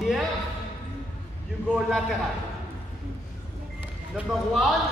here, you go lateral. Number one,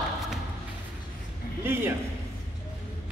linear,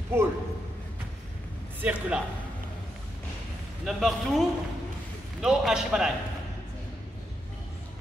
pull, circular. Number two, no Ashibanai.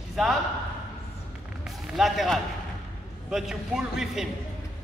Kizam, lateral. But you pull with him,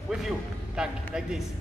with you, tank, like this.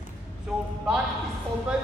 So back is open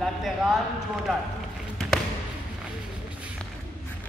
Lateral Jodan.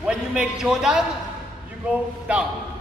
When you make Jodan, you go down.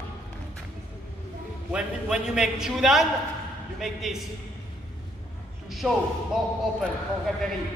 When, when you make Jodan, you make this to show more open for referee.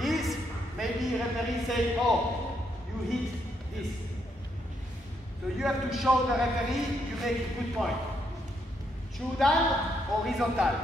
This, maybe referee say, oh, you hit this. So you have to show the referee you make a good point. Jodan, horizontal,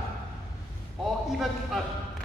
or even up.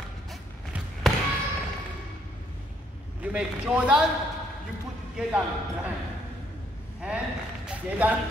You make Jodan, you put Gedan behind. Hand, Gedan.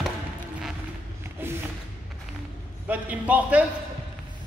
But important,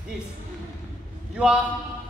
this. You are,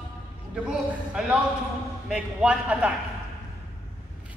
in the book, allowed to make one attack.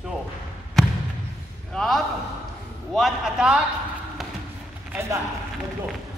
So, grab, one attack, and that. Let's go.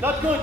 Not good.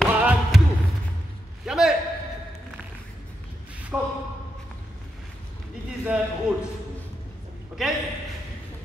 One, two. Yame. Go. It is the rules. Okay?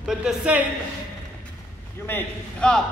But the same, you make grab.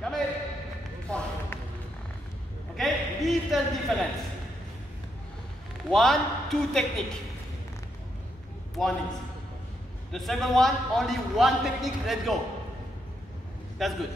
Yame. Okay? Little difference. One, two technique. One is. The second one, only one technique, let's go. That's good.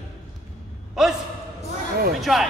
Us? We try.